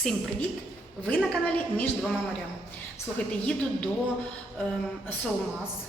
Всім привіт! Ви на каналі Між двома морями. Слухайте, їду до ем, Солмаз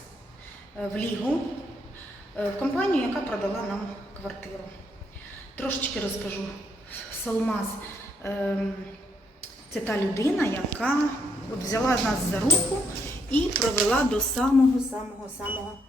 е, в Лігу, е, в компанію, яка продала нам квартиру. Трошечки розкажу. Солмаз ем, це та людина, яка от взяла нас за руку і провела до самого-самого-самого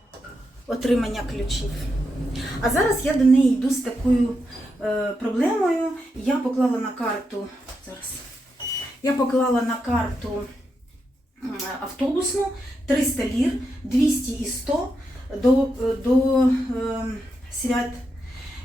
отримання ключів. А зараз я до неї йду з такою е, проблемою. Я поклала на карту зараз. Я поклала на карту автобусну 300 лір, 200 і 100 до, до е, свят.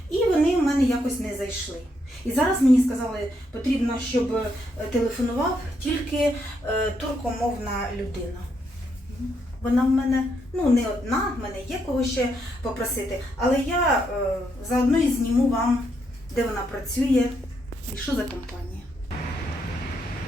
І вони в мене якось не зайшли. І зараз мені сказали, потрібно, щоб е, телефонував тільки е, туркомовна людина. Вона в мене ну не одна, в мене є кого ще попросити. Але я е, заодно і зніму вам, де вона працює і що за компанія.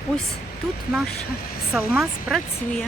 Ось тут наша Салмаз працює.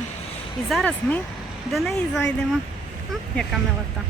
І зараз ми до неї зайдемо. М, Яка милота.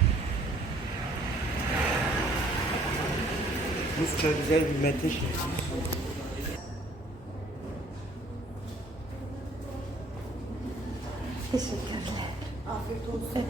Bu çok güzel bir menteşe. Teşekkürler. Afiyet olsun.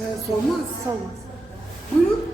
Ee, solmaz. Солмаз. Buyurun.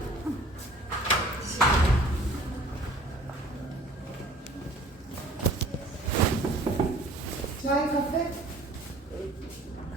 Çay, kahve.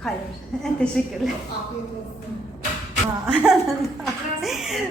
Hayır. Teşekkürler. Afiyet olsun.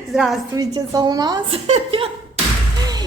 Здравствуйте, Салмаз.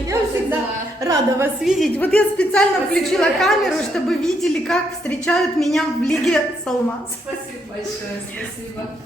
Я всегда рада вас видеть. Вот я специально включила камеру, чтобы видели, как встречают меня в Лиге Салмаз. Спасибо большое, спасибо.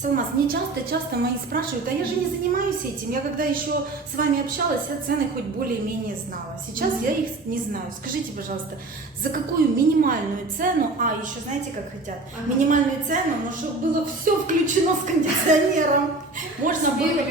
Салмаз, мне часто-часто мои спрашивают, а я же не занимаюсь этим. Я когда еще с вами общалась, я цены хоть более-менее знала. Сейчас я их не знаю. Скажите, пожалуйста, за какую минимальную цену, а еще знаете, как хотят, Ага. минимальную цену, но чтобы было все включено с кондиционером. Можно было...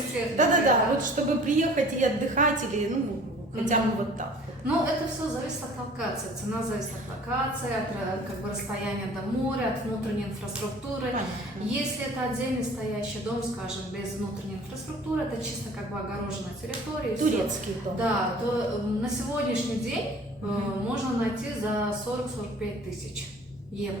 Да-да-да, вот чтобы приехать и отдыхать или, ну, хотя бы Мгм. вот так. Ну, это все зависит от локации. Цена зависит от локации, от э, как бы, расстояния до моря, от внутренней инфраструктуры. Если это отдельный стоящий дом, скажем, без внутренней инфраструктуры, это чисто как бы огороженная территория. и всё. Турецкий дом. Да, то э, на сегодняшний день э, Мгм. можно найти за 40-45 тысяч евро.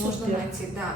Можно Супер. найти, да.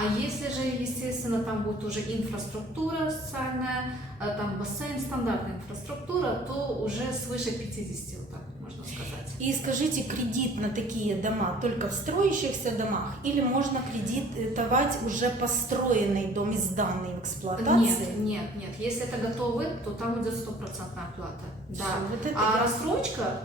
А если же, естественно, там будет уже инфраструктура социальная, э, там бассейн, стандартная инфраструктура, то уже свыше 50, вот так можно сказать. И скажите, кредит на такие дома только в строящихся домах или можно кредитовать уже построенный дом и сданный в эксплуатации? Нет, нет, нет. Если это готовый, то там идет стопроцентная оплата. Да. вот это А я- рассрочка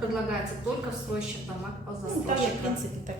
предлагается только в строящих домах по Ну, так, я, в застройщикам. принципе, так.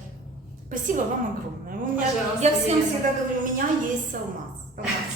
Спасибо вам огромное. У меня, Пожалуйста, я всем Елена. всегда говорю, у меня есть алмаз.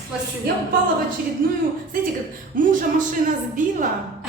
Спасибо. Я упала в очередную, знаете, как мужа машина сбила,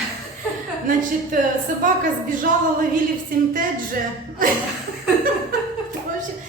значит, э, собака сбежала, ловили в Синтедже.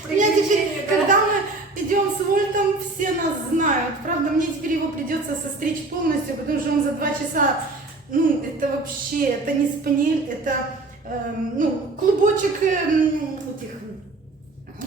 Меня теперь, когда мы идем с Вольтом, все нас знают. Правда, мне теперь его придется состричь полностью, потому что он за два часа, ну, это вообще, это не спанель, это, эм, ну, клубочек эм, этих,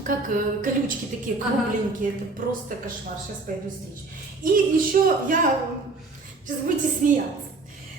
как э, колючки такие Ага. кругленькие, это просто кошмар. Сейчас пойду стричь. И еще я, сейчас будете смеяться.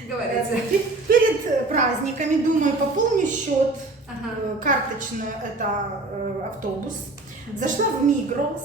Говорите. Э, пе- Перед э, праздниками, думаю, пополню счет Ага. э, карточную, это э, автобус. Зашла в Мигрос,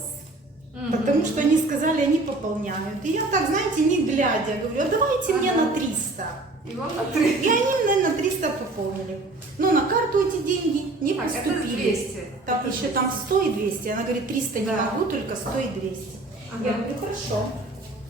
Мгм. потому что они сказали, они пополняют. И я так, знаете, не глядя, говорю, а давайте мне Ага. на 300. И вам на. И они мне на 300 пополнили. Но на карту эти деньги не Так, это поступили. 200. Там Это еще 200. там 100 и 200. Она говорит, 300 не Да. могу, только 100 и 200. Ага. Я говорю, хорошо.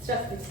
Здравствуйте.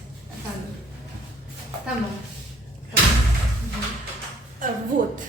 Там. Там. Э, Вот.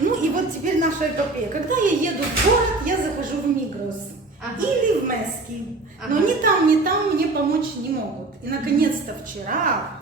Ну и вот теперь наша эпопея. Когда я еду в город, я захожу в Мигрос. Ага. Или в Мески. Но Ага. ни там, ни там мне помочь не могут. И наконец-то вчера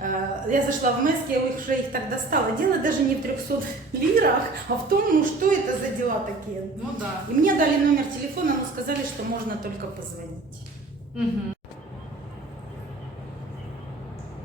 э, я зашла в Мески, я уже их так достала. Дело даже не в 300 лирах, а в том, ну что это за дела такие. Ну да. И мне дали номер телефона, но сказали, что можно только позвонить. Мгм.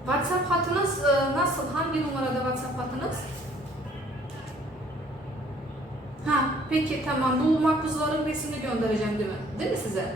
WhatsApp hattınız e, nasıl? Hangi numarada WhatsApp hattınız? Ha, peki tamam. Bu makbuzların resmini göndereceğim değil mi? Değil mi size?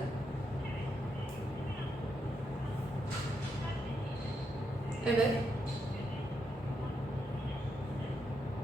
Evet.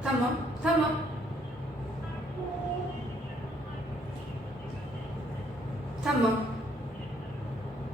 Tamam, tamam. Tamam.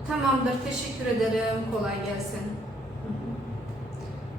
Tamamdır, teşekkür ederim. Kolay gelsin. Мгм.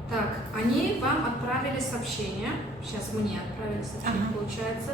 Так, они вам отправили сообщение. Сейчас мне отправили сообщение, Ага. получается.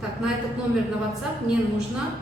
Так, на этот номер на WhatsApp мне нужно,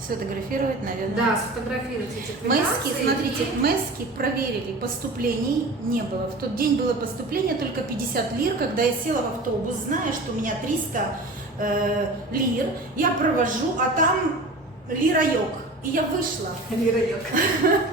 Сфотографировать, наверное. да, сфотографировать эти Мэски, смотрите, и- Мэски проверили, поступлений не было. В тот день было поступление только 50 лир, когда я села в автобус, зная, что у меня 300 э, лир, я провожу, а там лирайок. И я вышла. Лира Йок.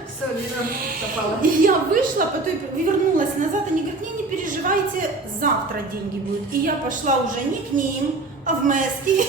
Все, Лира попала. И я вышла, потом вернулась назад, они говорят, не, не переживайте, завтра деньги будут. И я пошла уже не к ним, а в Мэски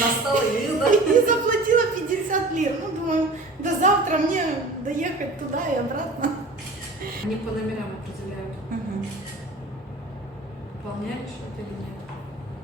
Достала да? и заплатила 50 лир. Ну, думаю, до завтра мне доехать туда и обратно. Они по номерам определяют, выполняешь это или нет.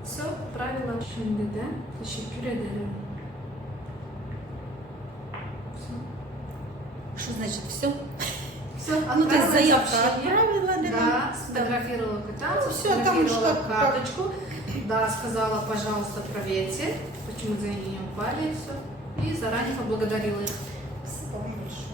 Все, правила şimdi de teşekkür ederim. Все. Что значит все? Все, А ну то есть заявка отправила, да? Да, сфотографировала квитанцию, Ну, всё, там карточку. Да, сказала, пожалуйста, проверьте, почему деньги не упали, и все. И заранее поблагодарила их. Спасибо вам большое.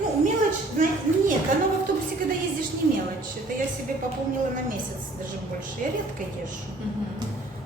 Ну, мелочь, нет, оно в автобусе, когда ездишь, не мелочь. Это я себе пополнила на месяц, даже больше. Я редко езжу.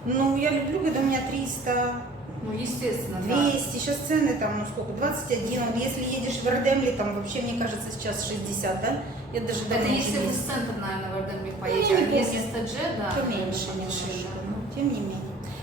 Но я люблю, когда у меня 300, Ну, естественно, 200, сейчас цены там, ну сколько, 21. Вот если едешь в Эрдемли, там вообще, мне кажется, сейчас 60, да? Я даже да. Это если вы с центра, наверное, в Эрдембек Ну, поедете, не а если с ТДЖ, да. То меньше, меньше, да. тем не менее.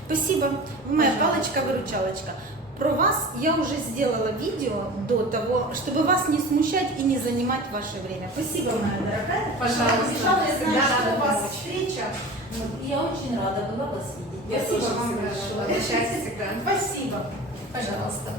Спасибо, вы моя Пожалуйста. палочка-выручалочка. Про вас я уже сделала видео до того, чтобы вас не смущать и не занимать ваше время. Спасибо, моя дорогая. Пожалуйста. Побежала, я знаю, что у вас встреча. Я очень рада была вас видеть. Я Спасибо тоже вам всегда большое. Обращайтесь всегда. Спасибо. Пожалуйста.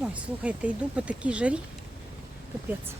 Ой, слухайте, йду по такій жарі. Капець.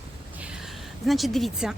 Значить, дивіться,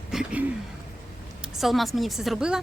Салмас мені все зробила,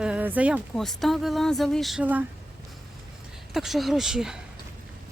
е, заявку оставила, залишила. Так що гроші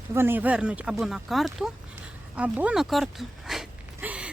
вони вернуть або на карту, або на карту.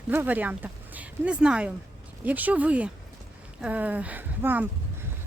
Два варіанти. Не знаю. Якщо ви вам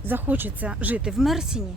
захочеться жити в Мерсіні,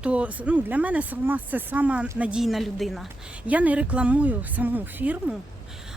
то ну, для мене Салмас це сама надійна людина. Я не рекламую саму фірму,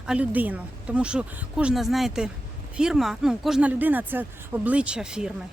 а людину. Тому що кожна, знаєте, фірма, ну, кожна людина це обличчя фірми.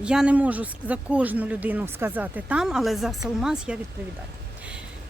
Я не можу за кожну людину сказати там, але за Салмас я відповідаю.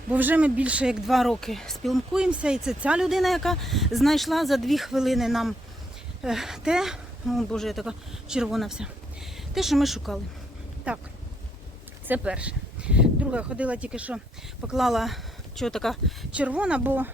Бо вже ми більше як два роки спілкуємося, і це ця людина, яка знайшла за дві хвилини нам е, те, о Боже, я така червона вся. Те, що ми шукали. Так, це перше. Друге, ходила тільки що поклала, чого така червона, бо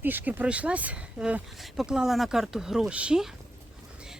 пішки пройшлась, е, поклала на карту гроші.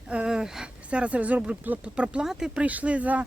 Е, Зараз зроблю проплати. Прийшли за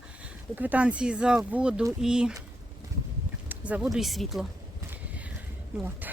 квитанції за воду і за воду і світло. От.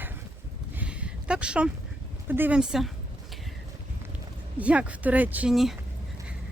Так що подивимося, як в Туреччині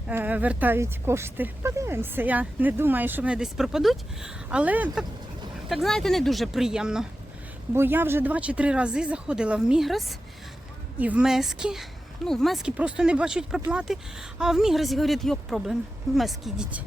е, вертають кошти. Подивимося. Я не думаю, що вони десь пропадуть, але так, так знаєте, не дуже приємно. Бо я вже два чи три рази заходила в Мігрес і в Мескі. Ну, в Мескі просто не бачать проплати, а в Мігресі говорять, йок проблем, в Мескі йдіть.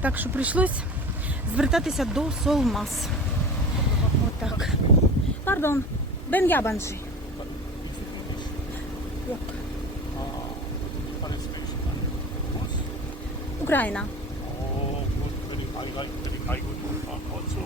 Так що прийшлось звертатися до Солмас. Отак. Пардон, Бен Ябанжі.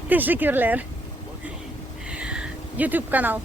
Teşekkürler. YouTube канал.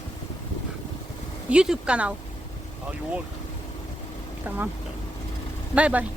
YouTube канал. Are you all? Tamam. Бай бай.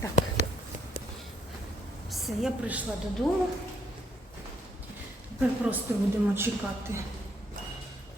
Так. Все, я прийшла додому. Тепер просто будемо чекати,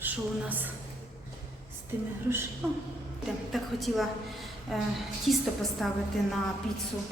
що у нас тими грошима. Так, хотіла е, тісто поставити на піцу,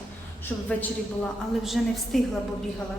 щоб ввечері була, але вже не встигла, бо бігала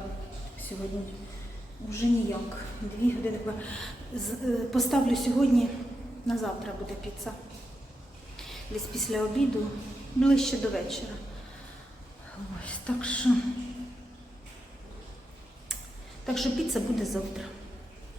сьогодні. Вже ніяк. Дві години. Е, Поставлю сьогодні, на завтра буде піца. Десь після обіду, ближче до вечора. Ось, так що. Так що піца буде завтра.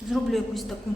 Зроблю якусь таку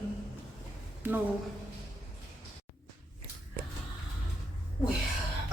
нову. Ой,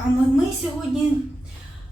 а ми, ми сьогодні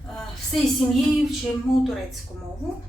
е, всією сім'єю вчимо турецьку мову.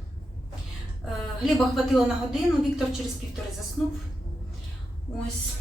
Е, Гліба хватило на годину, Віктор через півтори заснув. Ось.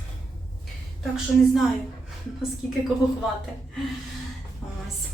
Так що не знаю, наскільки кого хватить. Ось.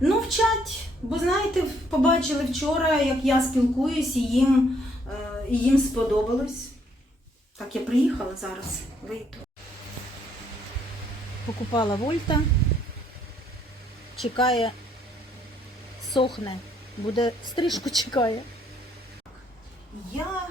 Ну, вчать, бо знаєте, побачили вчора, як я спілкуюсь, і їм, е, і їм сподобалось. Так, я приїхала зараз, вийду. Покупала вольта. Чекає, сохне, буде стрижку чекає. Я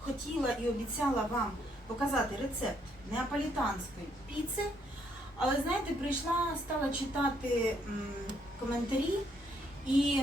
хотіла і обіцяла вам показати рецепт неаполітанської піци, але знаєте, прийшла, стала читати коментарі і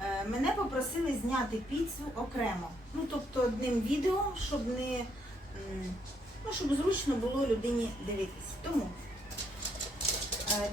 е, мене попросили зняти піцу окремо. Ну, тобто одним відео, щоб не ну, щоб зручно було людині дивитись. Тому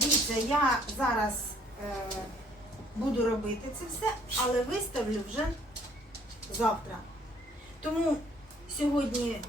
дивіться, я зараз е, буду робити це все, але виставлю вже завтра. Тому сьогодні,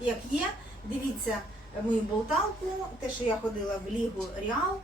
як є, дивіться мою болталку, те, що я ходила в Лігу Реал.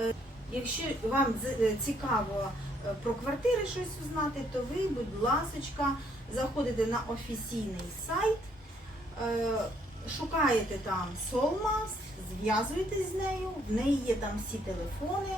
Е, Якщо вам е, цікаво е, про квартири щось узнати, то ви, будь ласочка, заходите на офіційний сайт, е, шукаєте там Солмас, зв'язуєтесь з нею, в неї є там всі телефони,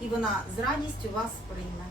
і вона з радістю вас прийме.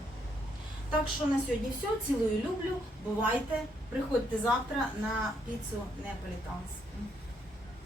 Так що на сьогодні все. Цілую, люблю. Бувайте. Приходьте завтра на піцу неаполітанську.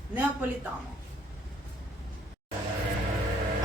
Неаполітану.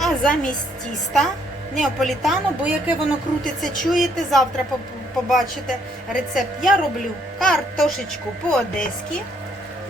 А замість тіста неаполітану, бо яке воно крутиться, чуєте, завтра побачите рецепт. Я роблю картошечку по-одеськи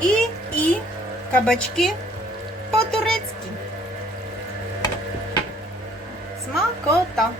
і, і кабачки по-турецьки. Смакота!